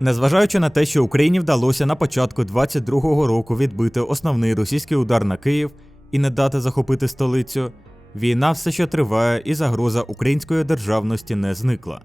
Незважаючи на те, що Україні вдалося на початку 22-го року відбити основний російський удар на Київ і не дати захопити столицю, війна все ще триває і загроза української державності не зникла.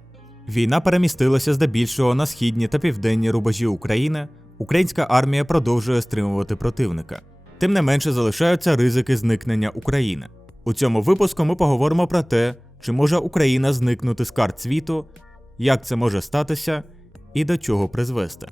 Війна перемістилася здебільшого на східні та південні рубежі України. Українська армія продовжує стримувати противника. Тим не менше залишаються ризики зникнення України. У цьому випуску ми поговоримо про те, чи може Україна зникнути з карт світу, як це може статися і до чого призвести.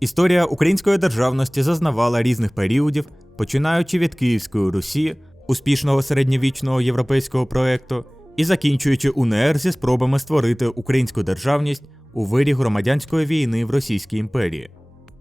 Історія української державності зазнавала різних періодів, починаючи від Київської Русі, успішного середньовічного європейського проекту, і закінчуючи УНР зі спробами створити українську державність у вирі громадянської війни в Російській імперії.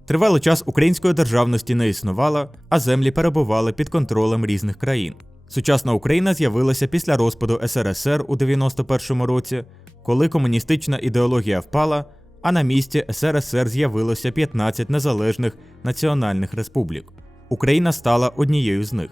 Тривалий час української державності не існувало, а землі перебували під контролем різних країн. Сучасна Україна з'явилася після розпаду СРСР у 91-му році, коли комуністична ідеологія впала, а на місці СРСР з'явилося 15 незалежних національних республік. Україна стала однією з них.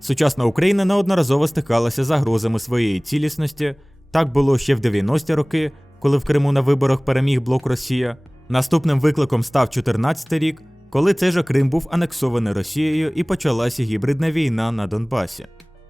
Сучасна Україна неодноразово стикалася загрозами своєї цілісності. Так було ще в 90-ті роки, коли в Криму на виборах переміг блок Росія. Наступним викликом став 14-й рік, коли цей же Крим був анексований Росією і почалася гібридна війна на Донбасі.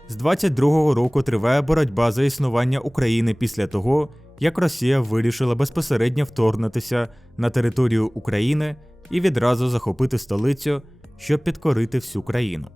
З 22-го року триває боротьба за існування України після того, як Росія вирішила безпосередньо вторгнутися на територію України і відразу захопити столицю, щоб підкорити всю країну.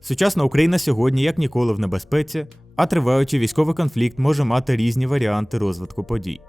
Сучасна Україна сьогодні як ніколи в небезпеці, а триваючий військовий конфлікт може мати різні варіанти розвитку подій.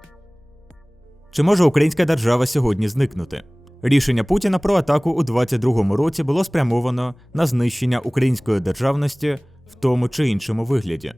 Чи може українська держава сьогодні зникнути? Рішення Путіна про атаку у 22-му році було спрямовано на знищення української державності в тому чи іншому вигляді.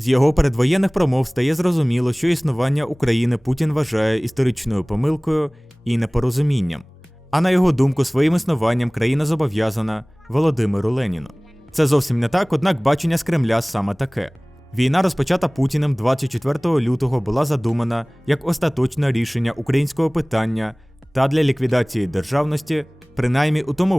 З його передвоєнних промов стає зрозуміло, що існування України Путін вважає історичною помилкою і непорозумінням. А на його думку, своїм існуванням країна зобов'язана Володимиру Леніну. Це зовсім не так, однак бачення з Кремля саме таке. Війна, розпочата Путіним 24 лютого, була задумана як остаточне рішення українського питання та для ліквідації державності, принаймні у тому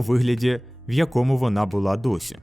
вигляді, в якому вона була досі.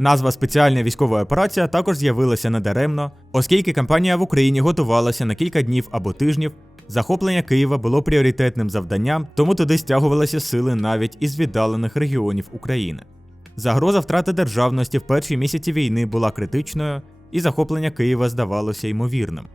Назва спеціальна військова операція також з'явилася недаремно, оскільки кампанія в Україні готувалася на кілька днів або тижнів. Захоплення Києва було пріоритетним завданням, тому туди стягувалися сили навіть із віддалених регіонів України. Загроза втрати державності в перші місяці війни була критичною, і захоплення Києва здавалося ймовірним.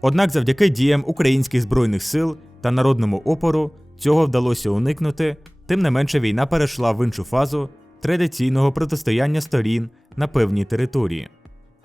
Однак, завдяки діям українських збройних сил та народному опору цього вдалося уникнути, тим не менше війна перейшла в іншу фазу традиційного протистояння сторін на певній території.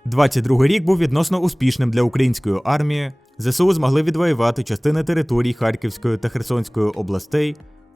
22 рік був відносно успішним для української армії. ЗСУ змогли відвоювати частини територій Харківської та Херсонської областей,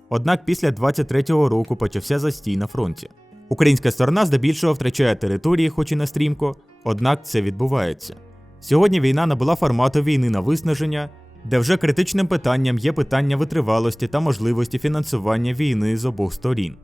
однак після 23-го року почався застій на фронті. Українська сторона здебільшого втрачає території, хоч і не стрімко, однак це відбувається. Сьогодні війна набула формату війни на виснаження, де вже критичним питанням є питання витривалості та можливості фінансування війни з обох сторін.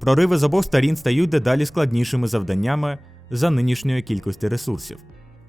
Прориви з обох сторін стають дедалі складнішими завданнями за нинішньої кількості ресурсів.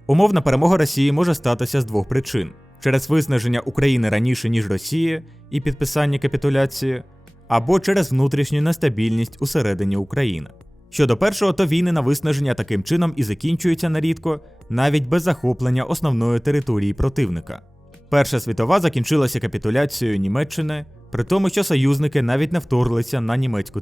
Умовна перемога Росії може статися з двох причин: через виснаження України раніше, ніж Росії, і підписання капітуляції, або через внутрішню нестабільність усередині України. Щодо першого, то війни на виснаження таким чином і закінчуються нарідко, навіть без захоплення основної території противника. Перша світова закінчилася капітуляцією Німеччини, при тому, що союзники навіть не вторглися на німецьку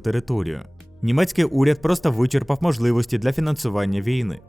територію. Німецький уряд просто вичерпав можливості для фінансування війни.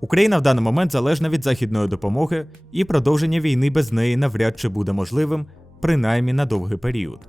Україна в даний момент залежна від західної допомоги, і продовження війни без неї навряд чи буде можливим, принаймні на довгий період.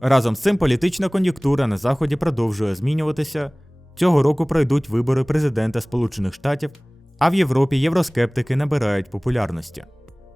Разом з цим політична кон'юнктура на Заході продовжує змінюватися. Цього року пройдуть вибори президента Сполучених Штатів, а в Європі євроскептики набирають популярності.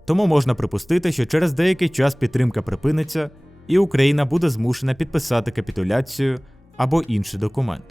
Тому можна припустити, що через деякий час підтримка припиниться, і Україна буде змушена підписати капітуляцію або інший документ.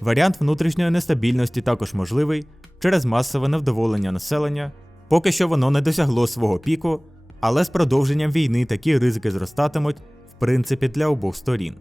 Варіант внутрішньої нестабільності також можливий через масове невдоволення населення, поки що воно не досягло свого піку, але з продовженням війни такі ризики зростатимуть, в принципі, для обох сторін.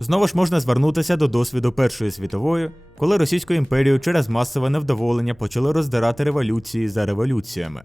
Знову ж можна звернутися до досвіду Першої світової, коли Російську імперію через масове невдоволення почали роздирати революції за революціями,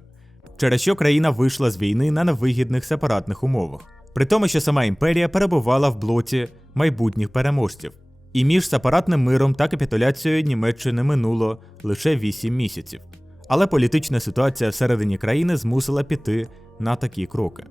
через що країна вийшла з війни на невигідних сепаратних умовах, при тому, що сама імперія перебувала в блоці майбутніх переможців. І між сепаратним миром та капітуляцією Німеччини минуло лише 8 місяців. Але політична ситуація всередині країни змусила піти на такі кроки.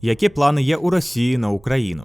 Які плани є у Росії на Україну?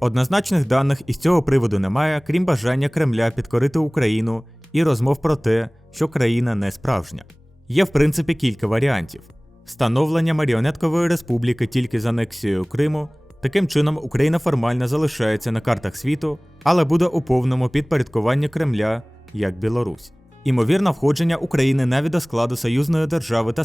Однозначних даних із цього приводу немає, крім бажання Кремля підкорити Україну і розмов про те, що країна не справжня. Є в принципі кілька варіантів: встановлення маріонеткової республіки тільки з анексією Криму. Таким чином, Україна формально залишається на картах світу, але буде у повному підпорядкуванні Кремля як Білорусь. Імовірно, входження України навіть до складу союзної держави та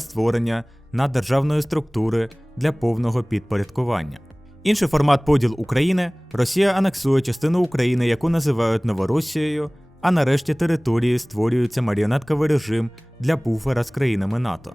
створення наддержавної структури для повного підпорядкування. Інший формат поділ України Росія анексує частину України, яку називають Новоросією, а нарешті території створюється маріонетковий режим для буфера з країнами НАТО.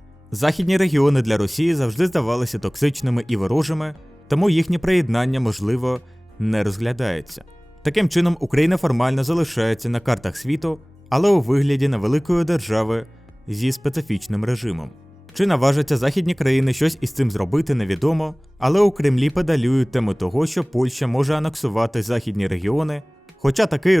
Західні регіони для Росії завжди здавалися токсичними і ворожими, тому їхнє приєднання, можливо, не розглядається. Таким чином, Україна формально залишається на картах світу, але у вигляді невеликої держави зі специфічним режимом. Чи наважаться західні країни щось із цим зробити, невідомо, але у Кремлі педалюють тему того, що Польща може анексувати західні регіони, хоча такий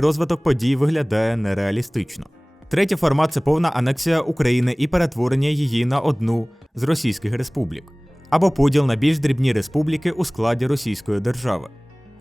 розвиток подій виглядає нереалістично. Третій формат це повна анексія України і перетворення її на одну з російських республік, або поділ на більш дрібні республіки у складі Російської держави.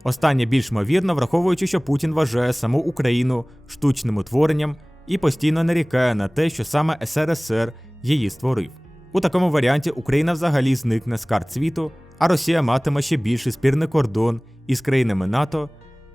Останнє більш ймовірно, враховуючи, що Путін вважає саму Україну штучним утворенням і постійно нарікає на те, що саме СРСР її створив. У такому варіанті Україна взагалі зникне з карт світу, а Росія матиме ще більший спірний кордон із країнами НАТО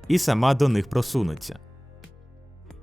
і сама до них просунеться.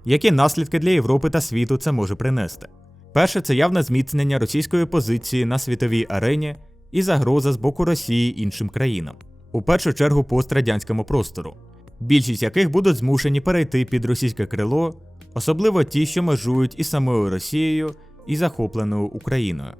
Які наслідки для Європи та світу це може принести? Перше, це явне зміцнення російської позиції на світовій арені і загроза з боку Росії іншим країнам, у першу чергу пострадянському простору, більшість яких будуть змушені перейти під російське крило, особливо ті, що межують із самою Росією і захопленою Україною.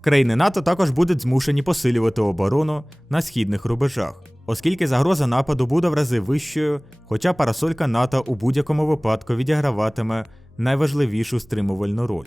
Країни НАТО також будуть змушені посилювати оборону на східних рубежах, оскільки загроза нападу буде в рази вищою, хоча парасолька НАТО у будь-якому випадку відіграватиме найважливішу стримувальну роль.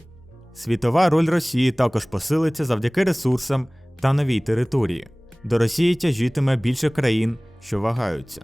Світова роль Росії також посилиться завдяки ресурсам та новій території. До Росії тяжітиме більше країн, що вагаються.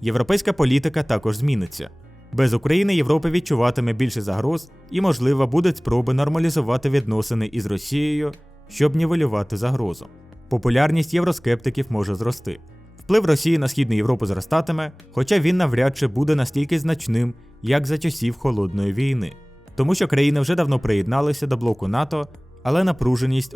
Європейська політика також зміниться. Без України Європа відчуватиме більше загроз і, можливо, будуть спроби нормалізувати відносини із Росією, щоб нівелювати загрозу. Популярність євроскептиків може зрости. Вплив Росії на Східну Європу зростатиме, хоча він навряд чи буде настільки значним, як за часів холодної війни, тому що країни вже давно приєдналися до блоку НАТО, але напруженість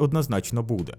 однозначно буде.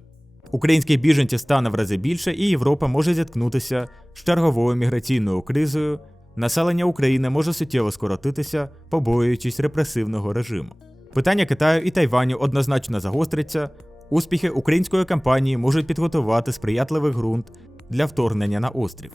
Українських біженців стане в рази більше, і Європа може зіткнутися з черговою міграційною кризою. Населення України може суттєво скоротитися, побоюючись репресивного режиму. Питання Китаю і Тайваню однозначно загостриться. Успіхи української кампанії можуть підготувати сприятливий ґрунт для вторгнення на острів.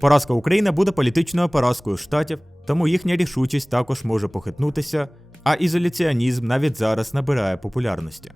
Поразка України буде політичною поразкою штатів, тому їхня рішучість також може похитнутися, а ізоляціонізм навіть зараз набирає популярності.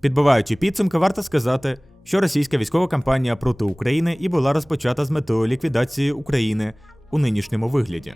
Підбиваючи підсумки, варто сказати, що російська військова кампанія проти України і була розпочата з метою ліквідації України у нинішньому вигляді.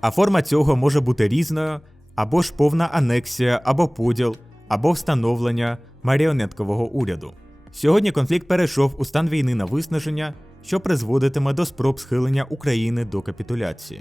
А форма цього може бути різною, або ж повна анексія, або поділ, або встановлення маріонеткового уряду. Сьогодні конфлікт перейшов у стан війни на виснаження, що призводитиме до спроб схилення України до капітуляції.